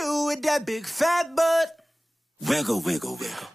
do with that big fat butt? Wiggle, wiggle, wiggle.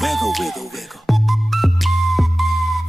Wiggle, wiggle, wiggle.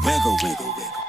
Wiggle, wiggle, wiggle.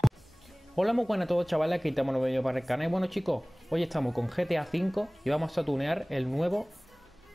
Hola muy buenas a todos chavales, aquí estamos nuevo para el canal. Bueno chicos, hoy estamos con GTA V y vamos a tunear el nuevo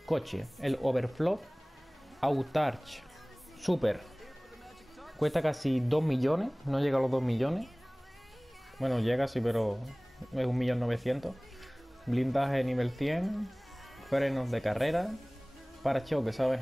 coche, el Overflow Autarch Super. Cuesta casi 2 millones, no llega a los 2 millones. Bueno, llega sí, pero es un millón novecientos. Blindaje nivel 100, frenos de carrera, para choque, ¿sabes?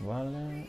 Vale.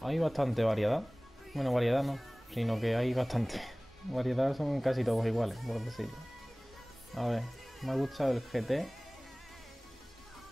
Hay bastante variedad. Bueno, variedad no, sino que hay bastante. Variedad son casi todos iguales, por decirlo. A ver, me ha gustado el GT.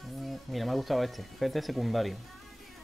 Mm, Mira, me ha gustado este, GT secundario.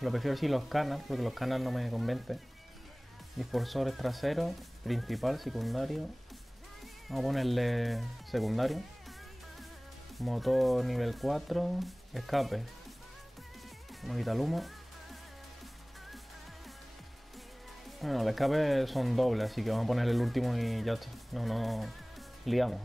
Lo prefiero si los canals, porque los canals no me convencen. Dispulsores traseros, principal, secundario. Vamos a ponerle secundario. Motor nivel 4. Escape. Vamos a quitar el humo. Bueno, el escape son dobles, así que vamos a poner el último y ya está. No, no liamos.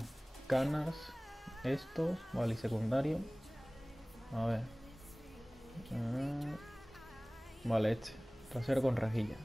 Canals, estos, vale, y secundario. A ver. Ah, vale, este. Trasero con rejilla.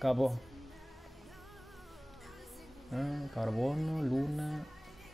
Capo. Ah, carbono, luna,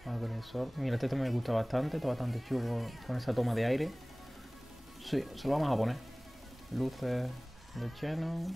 agresor. Mira, este me gusta bastante, está bastante chulo con esa toma de aire. Sí, se lo vamos a poner. Luces de cheno.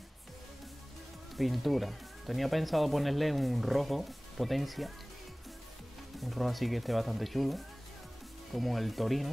Pintura. Tenía pensado ponerle un rojo, potencia. Un rojo así que esté bastante chulo. Como el Torino.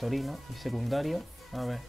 Torino. Y secundario. A ver.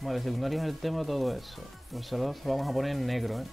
Vale, secundario es el tema todo eso. Pues se lo vamos a poner en negro, ¿eh?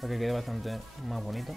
Para que quede bastante más bonito.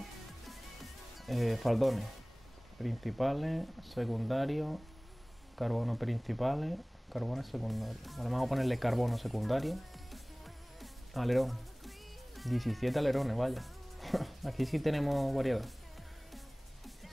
Eh, faldones. Principales, secundarios, carbono principales, carbono secundario. Vale, vamos a ponerle carbono secundario. Alerón. 17 alerones, vaya. Aquí sí tenemos variedad.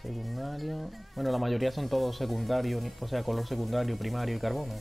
Secundario. Bueno, la mayoría son todos secundarios, o sea, color secundario, primario y carbono.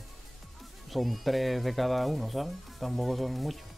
Son tres de cada uno, ¿sabes? Tampoco son muchos.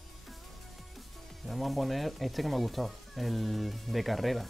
Vamos a poner este que me ha gustado, el de carreras.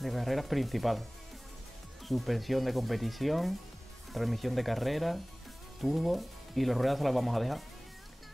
De carreras principal. Suspensión de competición, transmisión de carrera, turbo y los ruedas se las vamos a dejar.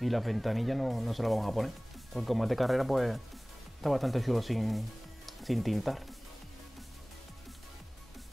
Y las ventanillas no, no se las vamos a poner. Porque como es de carrera, pues está bastante chulo sin, sin tintar.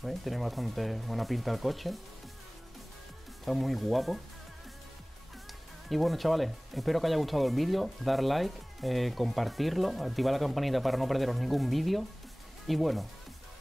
¿Veis? Tiene bastante buena pinta el coche. Está muy guapo. Y bueno chavales, espero que haya gustado el vídeo, dar like, eh, compartirlo, activar la campanita para no perderos ningún vídeo. Y bueno,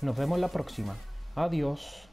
nos vemos en la próxima. Adiós.